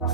Hoi,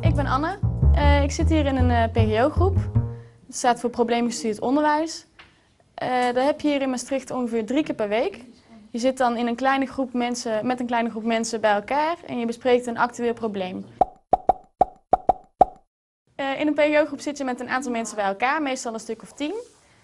ik ben Anne. Uh, ik zit hier in een uh, PGO-groep. Het staat voor Probleemgestuurd Onderwijs. Uh, daar heb je hier in Maastricht ongeveer drie keer per week. Je zit dan in een kleine groep mensen, met een kleine groep mensen bij elkaar en je bespreekt een actueel probleem. In een PGO-groep zit je met een aantal mensen bij elkaar, meestal een stuk of tien.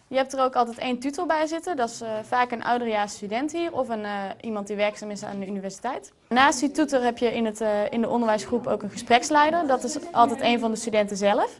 Je hebt er ook altijd één tutor bij zitten. Dat is uh, vaak een ouderjaars student hier of een, uh, iemand die werkzaam is aan de universiteit. Naast die tutor heb je in, het, in de onderwijsgroep ook een gespreksleider. Dat is altijd een van de studenten zelf.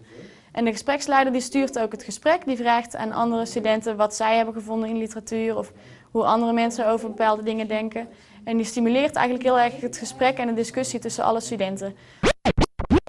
En de gespreksleider die stuurt ook het gesprek. Die vraagt aan andere studenten wat zij hebben gevonden in literatuur of hoe andere mensen over bepaalde dingen denken. En die stimuleert eigenlijk heel erg het gesprek en de discussie tussen alle studenten.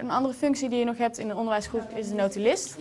Een andere functie die je nog hebt in de onderwijsgroep is de notulist.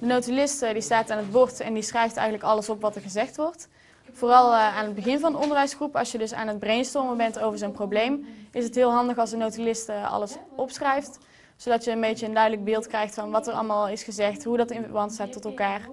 De notulist die staat aan het bord en die schrijft eigenlijk alles op wat er gezegd wordt. Vooral aan het begin van de onderwijsgroep, als je dus aan het brainstormen bent over zo'n probleem, is het heel handig als de notulist alles opschrijft. Zodat je een beetje een duidelijk beeld krijgt van wat er allemaal is gezegd, hoe dat in verband staat tot elkaar.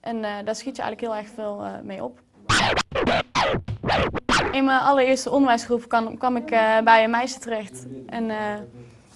En daar schiet je eigenlijk heel erg veel mee op. In mijn allereerste onderwijsgroep kwam, kwam ik bij een meisje terecht. En,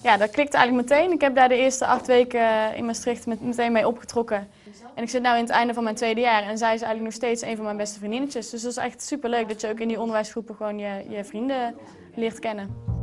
ja, dat klikte eigenlijk meteen. Ik heb daar de eerste acht weken in Maastricht met, meteen mee opgetrokken. En ik zit nu in het einde van mijn tweede jaar en zij is eigenlijk nog steeds een van mijn beste vriendinnetjes. Dus dat is echt super leuk dat je ook in die onderwijsgroepen gewoon je, je vrienden leert kennen.